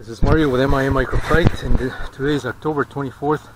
This is Mario with MIA Microflight and today is October 24th,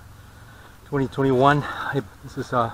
2021. I, this is uh,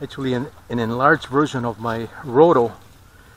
actually an, an, enlarged version of my Roto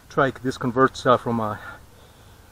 trike. This converts uh, from a,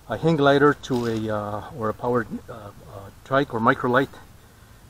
a hang glider to a uh, or a powered uh, uh, trike or microlight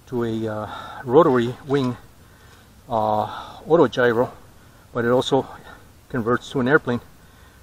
to a uh, rotary wing auto gyro, but it also converts to an airplane.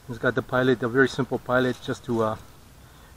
It's got the pilot, a very simple pilot, just to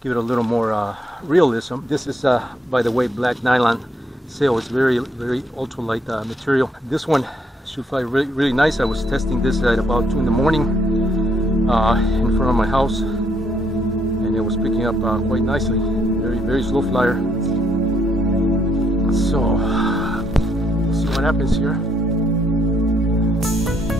give it a little more uh, realism. This is, uh, by the way, black nylon sail. It's very, very ultralight uh, material. This one should fly really, really nice. I was testing this at about 2 in the morning uh, in front of my house and it was picking up uh, quite nicely. Very, very slow flyer. So, see what happens here.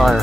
Uh,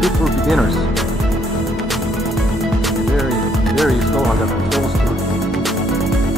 good for beginners. Very, very slow on the controls to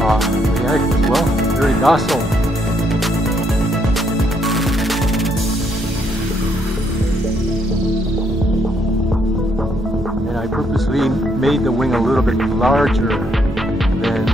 uh, react as well. Very docile. And I purposely made the wing a little bit larger than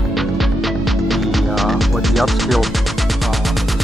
the what the upscale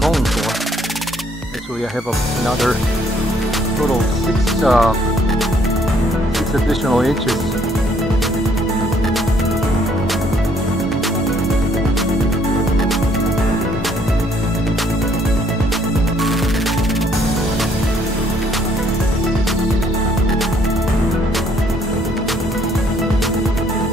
calling for. Actually, I have another total six, uh, six additional inches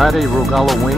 not a Rogallo wing.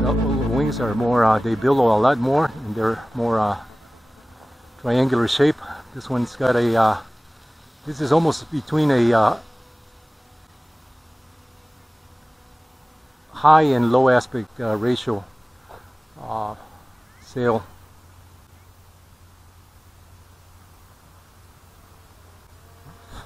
Rogallo wings are more, uh, they billow a lot more and they're more uh, triangular shape. This one's got a, uh, this is almost between a uh, high and low aspect uh, ratio uh, sail.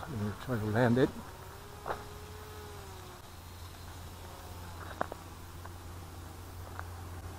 Let me try to land it.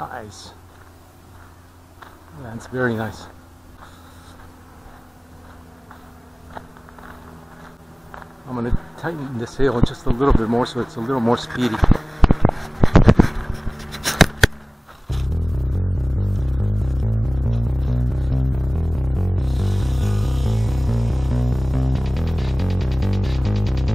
Nice. That's very nice. I'm going to tighten the sail just a little bit more so it's a little more speedy.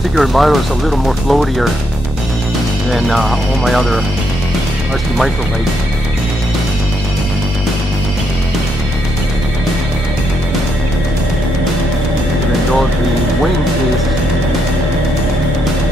Particular model is a little more floatier than uh, all my other RC microlights. Even though the wing is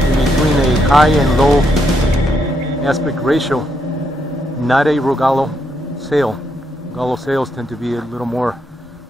in between a high and low aspect ratio, not a Rogallo sail. Rogallo sails tend to be a little more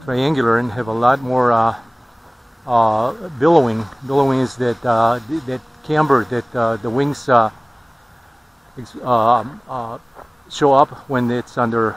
triangular and have a lot more uh, uh, billowing. Billowing is that uh, that camber that uh, the wings uh, um, uh, show up when it's under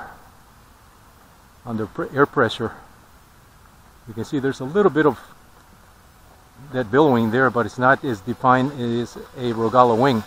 under air pressure. You can see there's a little bit of that billowing there, but it's not as defined as a Rogallo wing.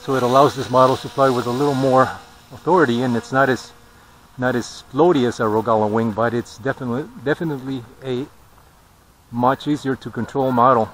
So it allows this model to fly with a little more authority, and it's not as not as floaty as a Rogallo wing, but it's definitely definitely a much easier to control model.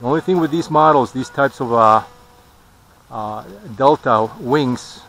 The only thing with these models, these types of uh, uh, delta wings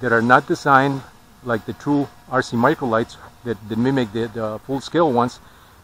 that are not designed like the true RC microlights that, that mimic the, the full scale ones,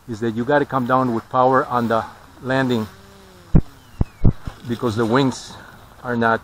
is that you got to come down with power on the landing because the wings are not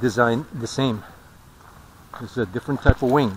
designed the same. It's a different type of wing.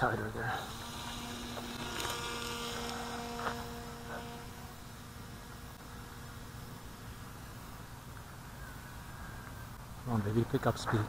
tighter there. On, baby, pick up speed.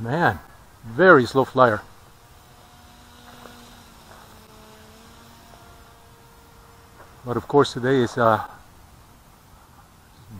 Man, very slow flyer. But of course today is uh,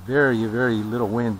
very, very little wind.